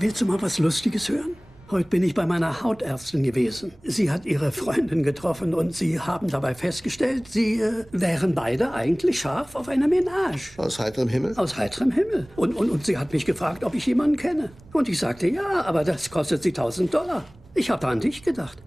Willst du mal was Lustiges hören? Heute bin ich bei meiner Hautärztin gewesen. Sie hat ihre Freundin getroffen und sie haben dabei festgestellt, sie äh, wären beide eigentlich scharf auf eine Menage. Aus heiterem Himmel? Aus heiterem Himmel. Und, und, und sie hat mich gefragt, ob ich jemanden kenne. Und ich sagte, ja, aber das kostet sie 1000 Dollar. Ich habe an dich gedacht.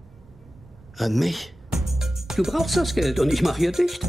An mich? Du brauchst das Geld und ich mache hier dicht.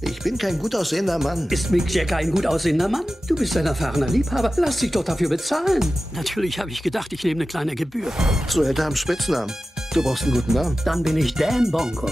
Ich bin kein gut aussehender Mann. Ist Mick Jagger ein gut aussehender Mann? Du bist ein erfahrener Liebhaber. Lass dich doch dafür bezahlen. Natürlich habe ich gedacht, ich nehme eine kleine Gebühr. Zuhälter haben Spitznamen. Du brauchst einen guten Namen. Dann bin ich Dan Bonko.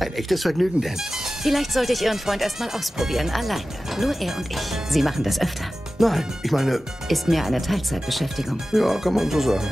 Ein echtes Vergnügen, Dan. Vielleicht sollte ich Ihren Freund erst mal ausprobieren, alleine. Nur er und ich. Sie machen das öfter. Nein, ich meine, Ist mehr eine Teilzeitbeschäftigung. ja, kann man so sagen.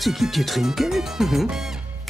Sie gibt dir Trinkgeld? Mhm.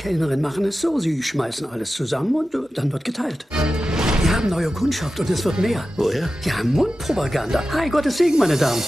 Kellnerin machen es so, sie schmeißen alles zusammen und äh, dann wird geteilt. Wir haben neue Kundschaft und es wird mehr. Woher? Ja, Mundpropaganda. Hi, Gottes Segen, meine Damen.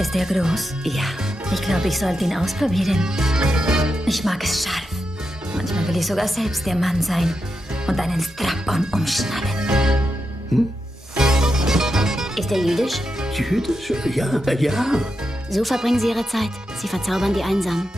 Ist der groß? Ja. Ich glaube, ich sollte ihn ausprobieren. Ich mag es scharf. Manchmal will ich sogar selbst der Mann sein und einen Strap-on umschnallen. Ist er jüdisch? Jüdisch? Ja, ja. So verbringen sie ihre Zeit. Sie verzaubern die Einsamen.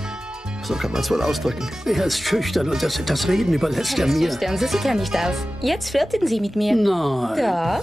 So kann man es wohl ausdrücken. Er ist schüchtern und das, das Reden überlässt er mir. Stern, so sieht er nicht aus. Jetzt flirten Sie mit mir. Nein. Ja.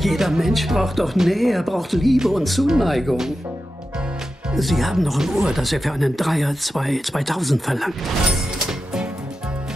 Jeder Mensch braucht doch Nähe, er braucht Liebe und Zuneigung. Sie haben noch im Ohr, dass er für einen Dreier zwei 2000 verlangt.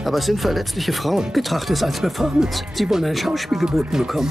Aber es sind verletzliche Frauen. Betrachte es als Performance. Sie wollen ein Schauspiel geboten bekommen.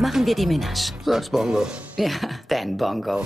Machen wir die Menage. Sag's Bongo. Ja, Dan Bongo.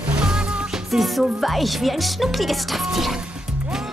Sie ist so weich wie ein schnuckliges Stofftier.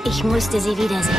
Ich musste sie wiedersehen.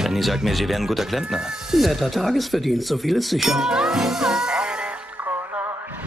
Danny sagt mir, Sie wären ein guter Klempner. Netter Tagesverdienst, so viel ist sicher.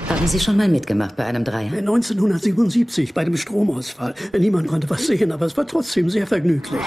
Haben Sie schon mal mitgemacht bei einem Dreier? 1977 bei dem Stromausfall. Niemand konnte was sehen, aber es war trotzdem sehr vergnüglich.